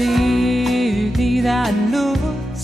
City that looks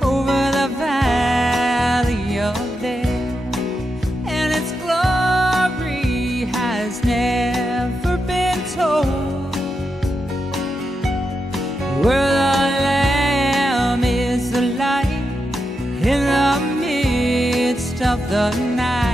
over the valley of death, and its glory has never been told. Where the Lamb is the light in the midst of the night,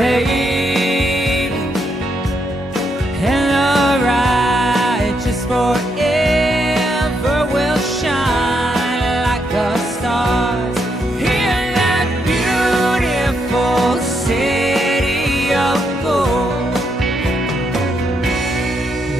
and the righteous forever will shine like the stars in that beautiful city of gold.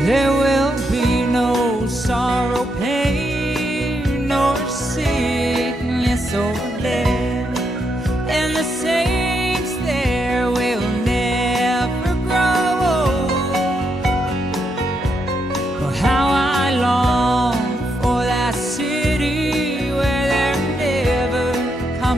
There will be no sorrow, pain, nor sickness or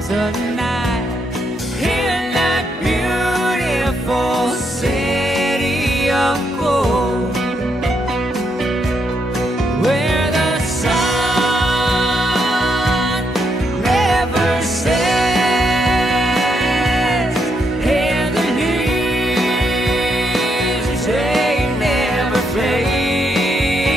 dần